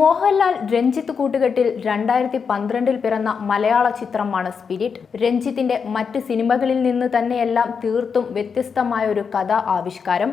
മോഹൻലാൽ രഞ്ജിത്ത് കൂട്ടുകെട്ടിൽ രണ്ടായിരത്തി പന്ത്രണ്ടിൽ പിറന്ന മലയാള ചിത്രമാണ് സ്പിരിറ്റ്. രഞ്ജിത്തിന്റെ മറ്റ് സിനിമകളിൽ നിന്ന് തന്നെയെല്ലാം തീർത്തും വ്യത്യസ്തമായ ഒരു കഥ ആവിഷ്കാരം.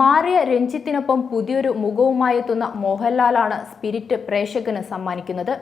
മാറിയ രഞ്ജിത്തിനൊപ്പം പുതിയൊരു മുഖവുമായി എത്തുന്ന മോഹൻലാലാണ് സ്പിരിറ്റ് പ്രേക്ഷകന് സമ്മാനിക്കുന്നത്.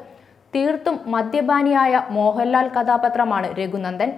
തീർത്തും മദ്യപാനിയായ മോഹൻലാൽ കഥാപാത്രമാണ് രഘുനന്ദൻ.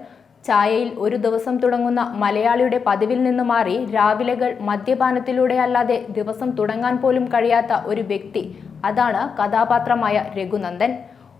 ചായയിൽ ഒരു ദിവസം തുടങ്ങുന്ന മലയാളിയുടെ പതിവിൽ നിന്ന് മാറി രാവിലെകൾ മദ്യപാനത്തിലൂടെ അല്ലാതെ ദിവസം തുടങ്ങാൻ പോലും കഴിയാത്ത ഒരു വ്യക്തി അതാണ് കഥാപാത്രമായ രഘുനന്ദൻ.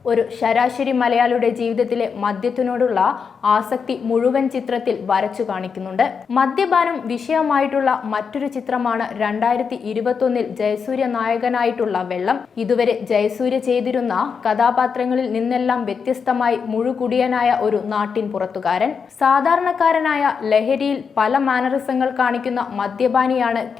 ഒരു ശരാശരി മലയാളിയുടെ ജീവിതത്തിലെ മദ്യത്തിനോടുള്ള ആസക്തി മുഴുവൻ ചിത്രത്തിൽ വരച്ചു കാണിക്കുന്നുണ്ട്. മദ്യപാനം വിഷയമായിട്ടുള്ള മറ്റൊരു ചിത്രമാണ് രണ്ടായിരത്തി ഇരുപത്തൊന്നിൽ ജയസൂര്യ നായകനായിട്ടുള്ള വെള്ളം. ഇതുവരെ ജയസൂര്യ ചെയ്തിരുന്ന കഥാപാത്രങ്ങളിൽ നിന്നെല്ലാം വ്യത്യസ്തമായി മുഴുകുടിയനായ ഒരു നാട്ടിൻ പുറത്തുകാരൻ. സാധാരണക്കാരനായ ലഹരിയിൽ പല മാനറിസങ്ങൾ കാണിക്കുന്ന മദ്യപാനിയാണ്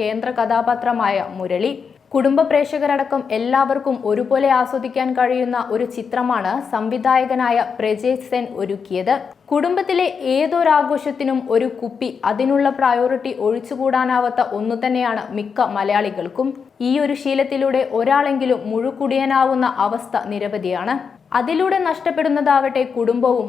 കേന്ദ്ര കഥാപാത്രമായ മുരളി. കുടുംബ പ്രേക്ഷകരടക്കം എല്ലാവർക്കും ഒരുപോലെ ആസ്വദിക്കാൻ കഴിയുന്ന ഒരു ചിത്രമാണ് സംവിധായകനായ പ്രജേഷ് സെൻ ഒരുക്കിയത്. കുടുംബത്തിലെ ഏതൊരാഘോഷത്തിനും ഒരു കുപ്പി അതിനുള്ള പ്രയോറിറ്റി ഒഴിച്ചുകൂടാനാവാത്ത ഒന്നു തന്നെയാണ് മിക്ക മലയാളികൾക്കും. ഈ ഒരു ശീലത്തിലൂടെ ഒരാളെങ്കിലും മുഴുക്കുടിയനാവുന്ന അവസ്ഥ നിരവധിയാണ്. അതിലൂടെ നഷ്ടപ്പെടുന്നതാവട്ടെ കുടുംബവും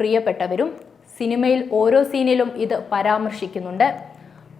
പ്രിയപ്പെട്ടവരും. സിനിമയിൽ ഓരോ സീനിലും ഇത് പരാമർശിക്കുന്നുണ്ട്.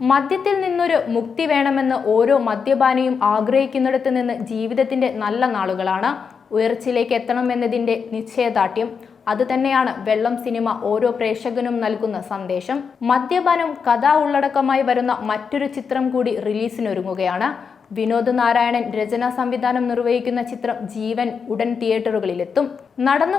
മദ്യത്തിൽ നിന്നൊരു മുക്തി വേണമെന്ന് ഓരോ മദ്യപാനിയും ആഗ്രഹിക്കുന്നിടത്ത് നിന്ന് ജീവിതത്തിന്റെ നല്ല നാളുകളാണ്. ഉയർച്ചയിലേക്ക് എത്തണമെന്നതിന്റെ നിശ്ചയദാർഢ്യം. അതുതന്നെയാണ് വെള്ളം സിനിമ ഓരോ പ്രേക്ഷകനും നൽകുന്ന സന്ദേശം. മദ്യപാനം കഥാ ഉള്ളടക്കമായി വരുന്ന മറ്റൊരു ചിത്രം കൂടി റിലീസിനൊരുങ്ങുകയാണ്. വിനോദ് നാരായണൻ രചനാ സംവിധാനം നിർവഹിക്കുന്ന ചിത്രം ജീവൻ ഉടൻ തിയേറ്ററുകളിലെത്തും. നടന്ന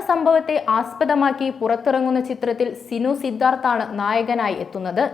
സംഭവത്തെ ആസ്പദമാക്കി പുറത്തിറങ്ങുന്ന ചിത്രത്തിൽ സിനു സിദ്ധാർത്ഥാണ് നായകനായി എത്തുന്നത്.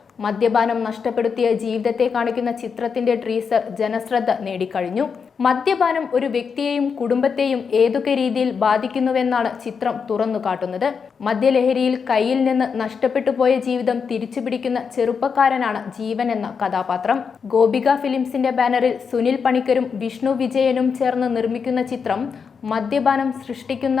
മദ്യപാനം നഷ്ടപ്പെടുത്തിയ ജീവിതത്തെ കാണിക്കുന്ന ചിത്രത്തിന്റെ ട്രീസർ ജനശ്രദ്ധ നേടിക്കഴിഞ്ഞു. മദ്യപാനം ഒരു വ്യക്തിയെയും കുടുംബത്തെയും ഏതൊക്കെ രീതിയിൽ ബാധിക്കുന്നുവെന്നാണ് ചിത്രം തുറന്നു കാട്ടുന്നത്. മദ്യലഹരിയിൽ കയ്യിൽ നിന്ന് നഷ്ടപ്പെട്ടു പോയ ജീവിതം തിരിച്ചു പിടിക്കുന്ന ചെറുപ്പക്കാരനാണ് ജീവൻ എന്ന കഥാപാത്രം. ഗോപിക ഫിലിംസിന്റെ ബാനറിൽ സുനിൽ പണിക്കരും വിഷ്ണു വിജയനും ചേർന്ന് നിർമ്മിക്കുന്ന ചിത്രം മദ്യപാനം സൃഷ്ടിക്കുന്ന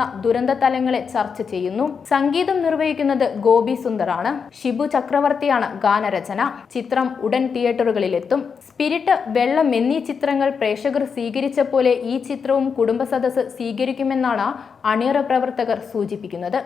ദുരന്ത തലങ്ങളെ ചർച്ച ചെയ്യുന്നു. സംഗീതം നിർവഹിക്കുന്നത് ഗോപി സുന്ദറാണ്. ഷിബു ചക്രവർത്തിയാണ് ഗാനരചന. ചിത്രം ഉടൻ തിയേറ്ററുകളിലെത്തും. സ്പിരിറ്റ് വെള്ളം എന്നീ ചിത്രങ്ങൾ പ്രേക്ഷകർ സ്വീകരിച്ച പോലെ ഈ ചിത്രവും കുടുംബ സദസ്സ് സ്വീകരിക്കുമെന്നാണ് അണിയറ പ്രവർത്തകർ സൂചിപ്പിക്കുന്നത്.